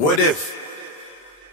What if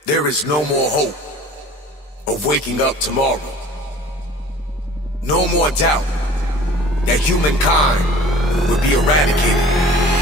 there is no more hope of waking up tomorrow? No more doubt that humankind will be eradicated.